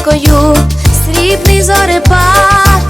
річкою, срібний зорепад,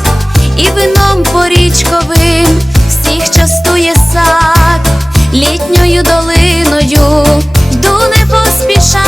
і вином порічковим всіх частує сад, літньою долиною, дуне поспіша,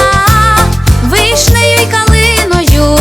вишнею й калиною,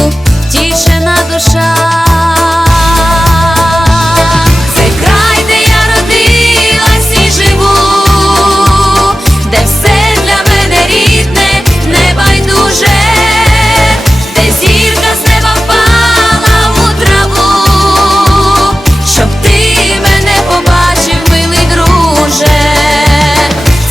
тішена душа.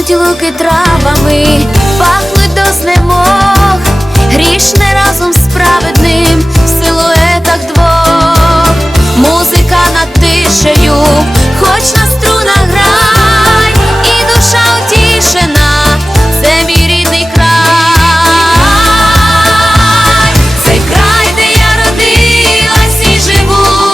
пахнуть луки травами, пахнуть до знемог грішне.